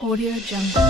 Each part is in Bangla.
Audio Jungle.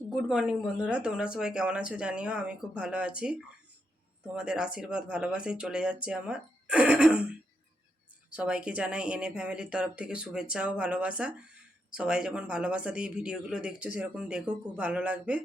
গুড মর্নিং বন্ধুরা। তোমরা সবাই কেমন আছো জানিও? আমি খুব ভালো আছি। তোমাদের আশীর্বাদ, ভালোবাসাই চলে যাচ্ছে আমার। সবাইকে জানাই এনএ ফ্যামিলির তরফ থেকে শুভেচ্ছা ও ভালোবাসা। সবাই যেমন ভালোবাসা দিয়ে ভিডিওগুলো দেখছ, সেরকম দেখো, খুব ভালো লাগবে।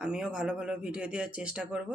আমিও ভালো ভালো ভিডিও দেওয়ার চেষ্টা করব।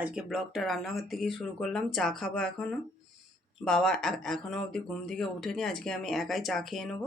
আজকে ব্লগটা রান্নাঘর থেকেই শুরু করলাম, চা খাব এখনও বাবা এখনও অবধি ঘুম থেকে উঠেনি, আজকে আমি একাই চা খেয়ে নেব।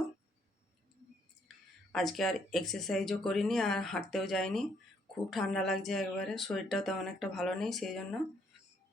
আজকে আর এক্সারসাইজও করিনি আর হাঁটতেও যাইনি। খুব ঠান্ডা লাগছে একবারে, শরীরটাও তেমন একটা ভালো নেই সেই জন্য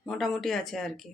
মোটামুটি আছে আর কি।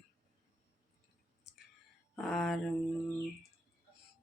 আর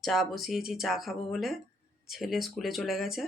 চা বসিয়েছি, চা খাব বলে ছেলে স্কুলে চলে গেছে।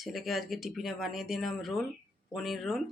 ছেলেকে আজকে টিফিনে বানিয়ে দিলাম রোল, পনির রোল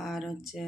আর হচ্ছে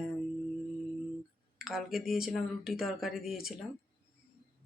কালকে দিয়েছিলাম রুটি তরকারি দিয়েছিলাম।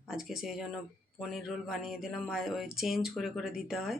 আজকে সেই জন্য পনির রোল বানিয়ে দিলাম। ওই চেঞ্জ করে করে দিতে হয়।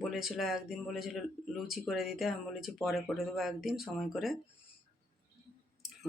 বলেছিল একদিন বলেছিল লুচি করে দিতে। আমি বলেছি পরে করে দেবো একদিন সময় করে।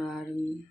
আর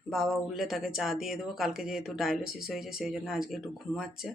বাবা উঠলে তাকে চা দিয়ে দেবো। কালকে যেহেতু ডায়ালিসিস হয়েছে সেই জন্য আজকে একটু ঘুমাচ্ছে।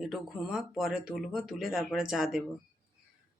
একটু ঘুমাক, পরে তুলবো, তুলে তারপরে চা দেবো।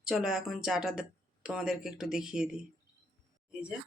চলো এখন চাটা তোমাদেরকে একটু দেখিয়ে দিই। এই যে,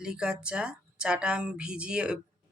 লিকার চা। চাটা আমি ভিজিয়ে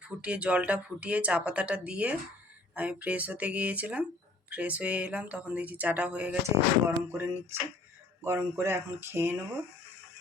ফুটিয়ে, জলটা ফুটিয়ে, চা পাতাটা দিয়ে আমি ফ্রেশ হতে গিয়েছিলাম। ফ্রেশ হয়ে এলাম, তখন দেখছি চাটা হয়ে গেছে গরম করে নিচ্ছে। গরম করে এখন খেয়ে নেব।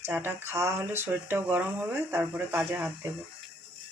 চাটা খাওয়া হলে শরীরটাও গরম হবে, তারপরে কাজে হাত দেবো।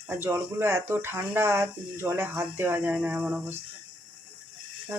আর জলগুলো এত ঠান্ডা, জলে হাত দেওয়া যায় না এমন অবস্থা।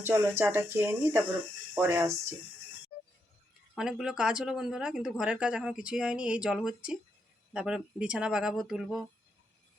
চলো চাটা খেয়ে নিই, তারপরে পরে আসছি। অনেকগুলো কাজ হলো বন্ধুরা, কিন্তু ঘরের কাজ এখনও কিছুই হয়নি, এই জল হচ্ছি। তারপরে বিছানা বাগাবো, তুলবো।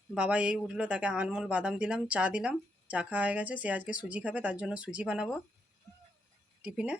বাবা এই উঠল, তাকে আনমোল বাদাম দিলাম, চা দিলাম, চা খাওয়া হয়ে গেছে, সে আজকে সুজি খাবে, তার জন্য সুজি বানাবো টিফিনে।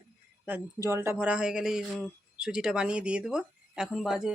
তা জলটা ভরা হয়ে গেলে সুজিটা বানিয়ে দিয়ে দেবো। এখন বাজে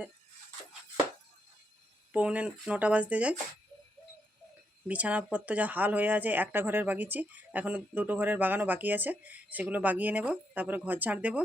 পৌনে নটা বাজতে যায়। বিছানাপত্র যা হাল হয়ে আছে, একটা ঘরের বাগিয়েছি এখনও দুটো ঘরের বাগানো বাকি আছে, সেগুলো বাগিয়ে নেব, তারপরে ঘর ঝাড় দেবো।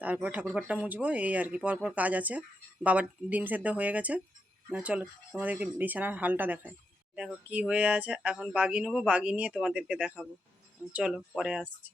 তারপর ঠাকুরঘরটা মুছবো, এই আর কি। পরপর কাজ আছে। বাবার ডিম সেদ্ধ হয়ে গেছে। চলো তোমাদেরকে বিছানার হালটা দেখায় দেখো কি হয়ে আছে। এখন বাগিয়ে নেব বাগিয়ে নিয়ে তোমাদেরকে দেখাবো। চলো, পরে আসছি।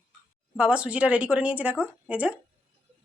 বাবা সুজিটা রেডি করে নিয়েছি, দেখো। এই যে,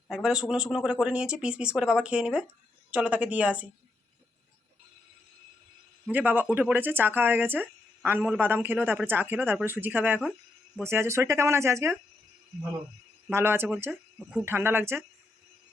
একবারে শুকনো শুকনো করে করে নিয়েছি। পিস পিস করে বাবা খেয়ে নেবে। চলো তাকে দিয়ে আসি। যে বাবা উঠে পড়েছে, চা খাওয়া হয়ে গেছে। আনমোল বাদাম খেলো, তারপরে চা খেলো, তারপরে সুজি খাবে এখন। বসে আছে। শরীরটা কেমন আছে আজকে? ভালো। ভালো আছে বলছে, খুব ঠান্ডা লাগছে।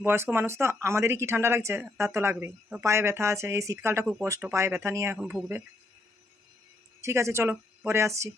বয়স্ক মানুষ তো, আমাদেরই কি ঠান্ডা লাগছে? তার তো লাগবেই। তো পায়ে ব্যথা আছে, এই শীতকালটা খুব কষ্ট, পায়ে ব্যথা নিয়ে এখন ভুগবে। ঠিক আছে, চলো, পরে আসছি।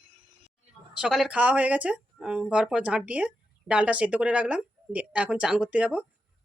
সকালের খাওয়া হয়ে গেছে ঘর পর ঝাঁট দিয়ে ডালটা সেদ্ধ করে রাখলাম এখন চান করতে যাব।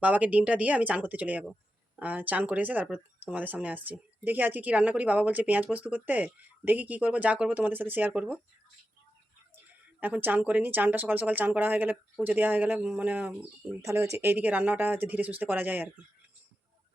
বাবাকে ডিমটা দিয়ে আমি চান করতে চলে যাব। চান করে এসে তারপর তোমাদের সামনে আসছি। দেখি আজকে কি রান্না করি? বাবা বলছে পেঁয়াজ পোস্ত করতে। দেখি কি করব, যা করব তোমাদের সাথে শেয়ার করব। এখন চান করে নিই চানটা সকাল সকাল চান করা হয়ে গেলে, পুজো দেওয়া হয়ে গেলে মানে তাহলে হচ্ছে এইদিকে রান্নাটা হচ্ছে ধীরে সুস্থে করা যায় আর কি।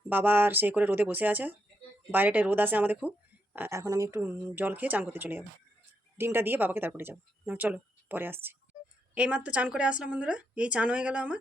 বাবা আর সেই করে রোদে বসে আছে, বাইরেটায় রোদ আসে আমাদের খুব এখন আমি একটু জল খেয়ে চান করতে চলে যাব। ডিমটা দিয়ে বাবাকে তারপরে যাব চলো, পরে আসছি। এই মাত্র চান করে আসলাম বন্ধুরা, এই চান হয়ে গেল আমার।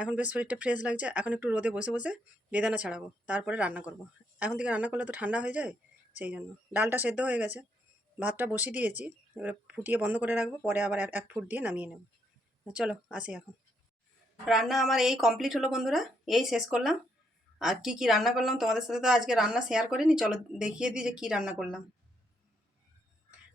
এখন বেশ শরীরটা ফ্রেশ লাগছে, এখন একটু রোদে বসে বসে বেদানা ছাড়াবো, তারপরে রান্না করব। এখন থেকে রান্না করলে তো ঠান্ডা হয়ে যায়, সেই জন্য। ডালটা সেদ্ধ হয়ে গেছে। ভাতটা বসিয়ে দিয়েছি, এবারে ফুটিয়ে বন্ধ করে রাখব, পরে আবার এক ফুট দিয়ে নামিয়ে নেব। চলো, আসি এখন। রান্না আমার এই কমপ্লিট হলো বন্ধুরা, এই শেষ করলাম। আর কি কি রান্না করলাম তোমাদের সাথে তো আজকে রান্না শেয়ার করিনি, চলো দেখিয়ে দিই যে কী রান্না করলাম।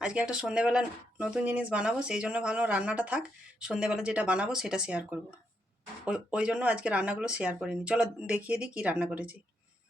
আজকে একটা সন্ধেবেলা নতুন জিনিস বানাবো, সেই জন্য ভালো রান্নাটা থাক, সন্ধেবেলা যেটা বানাবো সেটা শেয়ার করব। ওই ওই জন্য আজকে রান্নাগুলো শেয়ার করিনি। চলো দেখিয়ে দিই কী রান্না করেছি।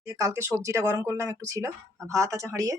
যে কালকে সবজিটা গরম করলাম, একটু ছিল ভাত আছে হাঁড়িয়ে।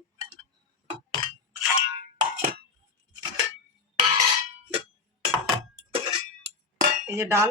এই যে ডাল।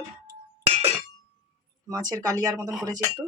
মাছের কালিয়ার মতন করেছি একটু।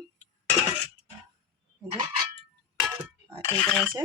আর এইটা আছে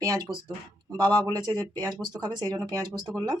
পেঁয়াজ পোস্ত। বাবা বলেছে যে পেঁয়াজ পোস্ত খাবে, সেই জন্য পেঁয়াজ পোস্ত করলাম।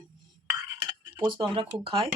পোস্ত আমরা খুব খাই,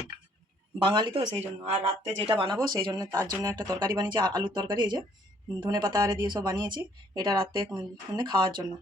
বাঙালি তো সেই জন্য। আর রাত্রে যেটা বানাবো সেই জন্য তার জন্য একটা তরকারি বানিয়েছি আলুর তরকারি, এই যে ধনে পাতা আরে দিয়ে সব বানিয়েছি। এটা রাত্রে মানে খাওয়ার জন্য।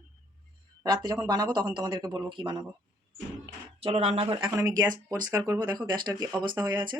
রাত্রে যখন বানাবো তখন তোমাদেরকে বলব কি বানাবো। চলো রান্নাঘর, এখন আমি গ্যাস পরিষ্কার করব। দেখো গ্যাসটার কি অবস্থা হয়ে আছে।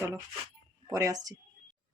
চলো, পরে আসছি।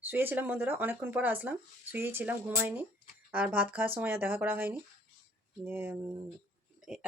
শুয়েছিলাম বন্ধুরা, অনেকক্ষণ পর আসলাম। শুয়েই ছিলাম, ঘুমাইনি। আর ভাত খাওয়ার সময় আর দেখা করা হয়নি।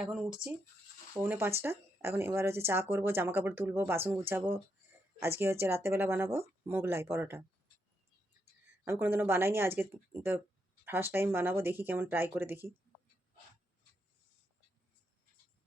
এখন উঠছি পৌনে পাঁচটা। এখন এবার হচ্ছে চা করব জামা কাপড় তুলবো, বাসন গুছাবো। আজকে হচ্ছে রাত্রেবেলা বানাবো মোগলাই পরোটা। আমি কোনোদিনও বানাইনি, আজকে ফার্স্ট টাইম বানাবো, দেখি কেমন ট্রাই করে দেখি।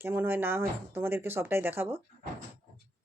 কেমন হয় না হয় তোমাদেরকে সবটাই দেখাবো।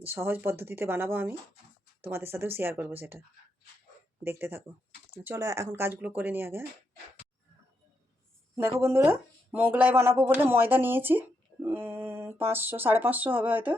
সহজ পদ্ধতিতে বানাবো আমি। তোমাদের সাথেও শেয়ার করব সেটা। দেখতে থাকো। চলো এখন কাজগুলো করে নিই আগে? দেখো বন্ধুরা, মোগলাই বানাবো বলে ময়দা নিয়েছি। পাঁচশো, সাড়ে পাঁচশো হবে হয়তো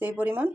সেই পরিমাণ।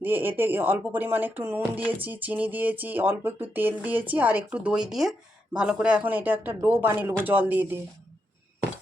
দিয়ে এতে অল্প পরিমাণে একটু নুন দিয়েছি, চিনি দিয়েছি, অল্প একটু তেল দিয়েছি আর একটু দই দিয়ে ভালো করে এখন এটা একটা ডো বানিয়ে নেব জল দিয়ে দিয়ে।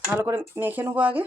ভালো করে মেখে নেব আগে।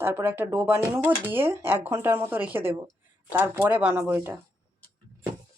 তারপরে একটা ডো বানিয়ে নেব, দিয়ে এক ঘণ্টার মতো রেখে দেবো। তারপরে বানাবো এটা।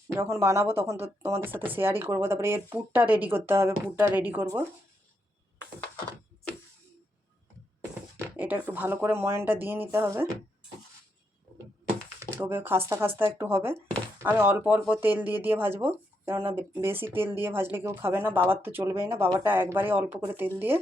যখন বানাবো তখন তো তোমাদের সাথে শেয়ারই করব। তারপরে এর পুরটা রেডি করতে হবে, পুরটা রেডি করব। এটা একটু ভালো করে ময়নটা দিয়ে নিতে হবে। তবে খাস্তা খাস্তা একটু হবে। আমি অল্প অল্প তেল দিয়ে দিয়ে ভাজবো। কেননা বেশি তেল দিয়ে ভাজলে কেউ খাবে না। বাবার তো চলবেই না। বাবাটা একবারে অল্প করে তেল দিয়ে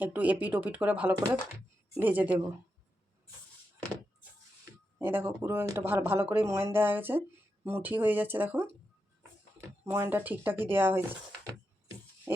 একটু এপিট ওপিট করে ভালো করে ভেজে দেব। এই দেখো পুরো একটা ভালো ভালো করেই ময়ন দেওয়া গেছে। মুঠি হয়ে যাচ্ছে দেখো। ময়নটা ঠিকঠাকই দেওয়া হয়েছে।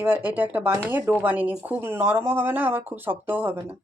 এবার এটা একটা বানিয়ে ডো বানিয়ে নিই খুব নরমও হবে না, আবার খুব শক্তও হবে না।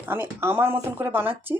আমি আমার মতন করে বানাচ্ছি।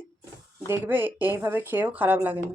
দেখবে এইভাবে খেয়েও খারাপ লাগে না।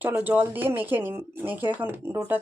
চলো জল দিয়ে মেখে নিই। মেখে এখন ডোটা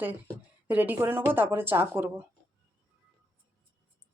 রেডি করে নেব, তারপরে চা করব।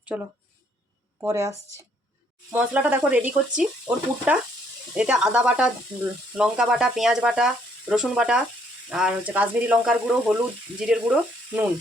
চলো, পরে আসছি। মশলাটা দেখো রেডি করছি, ওর পুরটা। এটা আদা বাটা, লঙ্কা বাটা, পেঁয়াজ বাটা, রসুন বাটা, আর হচ্ছে কাশ্মীরি লঙ্কার গুঁড়ো, হলুদ, জিরের গুঁড়ো, নুন।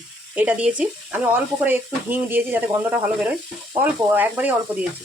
এটা দিয়েছি। আমি অল্প করে একটু হিং দিয়েছি যাতে গন্ধটা ভালো বেরোয়। অল্প, একবারেই অল্প দিয়েছি।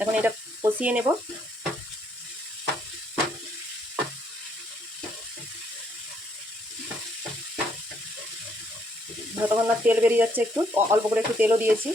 এখন এটা কষিয়ে নেব। যতক্ষণ না তেল বেরিয়ে যাচ্ছে একটু অল্প করে একটু তেলও দিয়েছি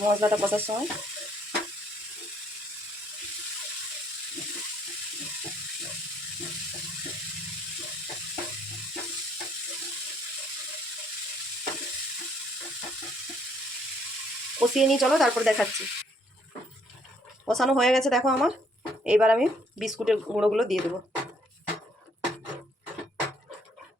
মশলাটা কষার সময়। কষিয়ে নিয়ে চলো, তারপর দেখাচ্ছি। কষানো হয়ে গেছে, দেখো আমার। এইবার আমি বিস্কুটের গুঁড়োগুলো দিয়ে দেবো।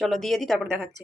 চলো, দিয়ে দিই, তারপর দেখাচ্ছি।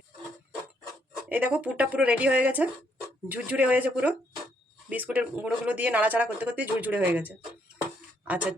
এই দেখো পুরটা পুরো রেডি হয়ে গেছে। ঝুরঝুরে হয়েছে পুরো। বিস্কুটের গুঁড়োগুলো দিয়ে নাড়াচাড়া করতে করতে ঝুরঝুরে হয়ে গেছে। আচ্ছা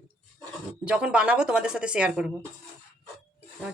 যখন বানাবো তোমাদের সাথে শেয়ার করব।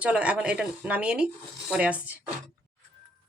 চলো এখন এটা নামিয়ে নিই পরে আসছি।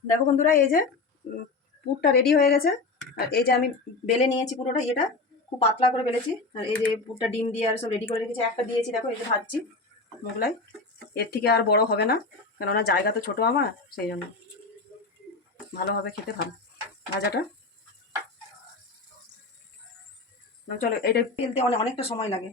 দেখো বন্ধুরা, এই যে পুরটা রেডি হয়ে গেছে। আর এই যে আমি বেলে নিয়েছি পুরোটা, এটা খুব পাতলা করে বেলেছি। আর এই যে পুরটা ডিম দিয়ে আর সব রেডি করে রেখেছি, একটা দিয়েছি, দেখো, এই যে ভাজছি। মোগলাই। এর থেকে আর বড় হবে না, কেননা জায়গা তো ছোট আমার, সেই জন্য। ভালোভাবে খেতে ভালো ভাজাটা। চলো, এটা ফেলতে অনেক অনেকটা সময় লাগে।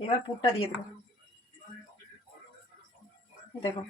এবার পুরটা দিয়ে দেবো। দেখো।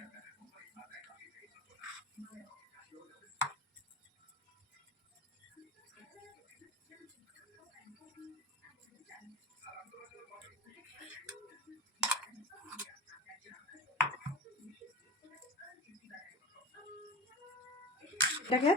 এটাকে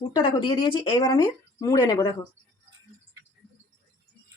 পুরটা দেখো, দিয়ে দিয়েছি। এইবার আমি মুড়ে নেব, দেখো।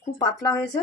খুব পাতলা হয়েছে।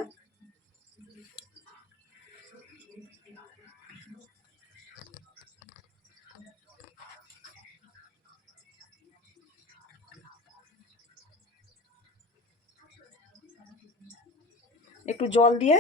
একটু জল দিয়ে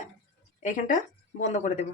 এইখানটা বন্ধ করে দেব।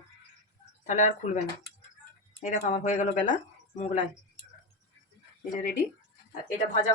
তাহলে আর খুলবে না। এই দেখো আমার হয়ে গেল বেলা, মোগলাই। এই যে রেডি আর এটা ভাজা।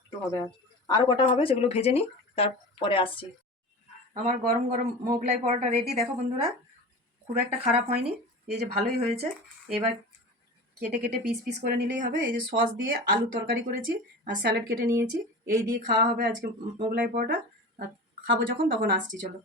একটু হবে আর। আরও কটা হবে সেগুলো ভেজে নিই, তারপরে আসছি। আমার গরম গরম মোগলাই পরোটা রেডি দেখো বন্ধুরা, খুব একটা খারাপ হয়নি। এই যে ভালোই হয়েছে। এবার কেটে কেটে পিস পিস করে নিলেই হবে। এই যে সস দিয়ে আলু তরকারি করেছি, আর স্যালাড কেটে নিয়েছি। এই দিয়ে খাওয়া হবে আজকে মোগলাই পরোটা। খাব যখন, তখন আসছি, চলো।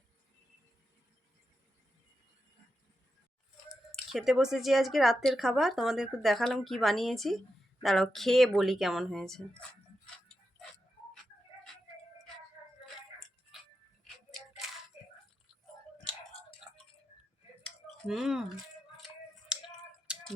খেতে বসেছি আজকে রাতের খাবার, তোমাদেরকে দেখালাম কি বানিয়েছি। দাঁড়াও, খেয়ে বলি কেমন হয়েছে। হুম,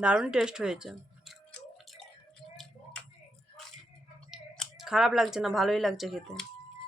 দারুণ টেস্ট হয়েছে। খারাপ লাগছে না, ভালোই লাগছে খেতে।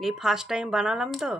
এই ফার্স্ট টাইম বানালাম তো।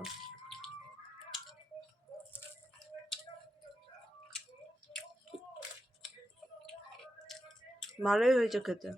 ভালোই হয়েছে খেতে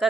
তা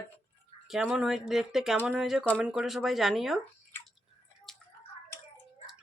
কেমন হয়ে, দেখতে কেমন হয়েছে কমেন্ট করে সবাই জানিও।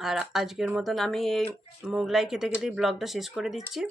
আর আজকের মতন আমি এই মোগলাই খেতে খেতেই ব্লগটা শেষ করে দিচ্ছি।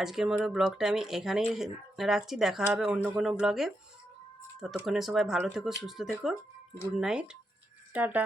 আজকের মতো ব্লগটা আমি এখানেই রাখছি, দেখা হবে অন্য কোনো ব্লগে। ততক্ষণে সবাই ভালো থেকো, সুস্থ থেকো গুড নাইট টাটা।